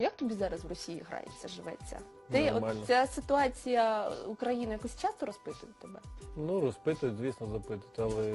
Як тобі зараз в Росії грається, живеться? Ти Нормально. от ця ситуація України якось часто розпитує тебе? Ну, розпитують, звісно, запитують, але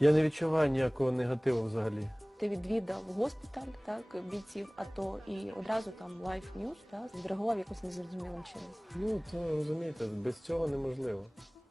я не відчуваю ніякого негативу взагалі. Ти відвідав госпіталь, так, бійців АТО і одразу там Life News, так, відреагував якось незрозумілим чином. Ну, то розумієте, без цього неможливо.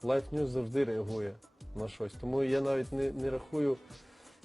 Life News завжди реагує на щось. Тому я навіть не, не рахую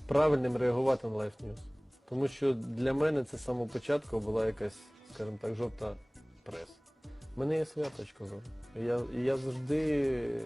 правильним реагувати на Life News. Тому що для мене це з самого початку була якась, скажімо так, жовта преса. У мене є своя точка зору. І я, і я завжди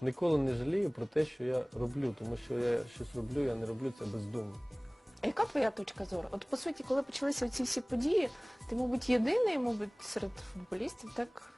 ніколи не жалію про те, що я роблю, тому що я щось роблю, я не роблю це бездумно. А яка твоя точка зору? От по суті, коли почалися ці всі події, ти, мабуть, єдиний, мабуть, серед футболістів, так,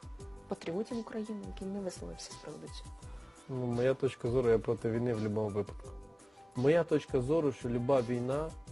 патріотів України, який не висловився з приводу цього. Ну, моя точка зору, я проти війни в будь-якому випадку. Моя точка зору, що люба війна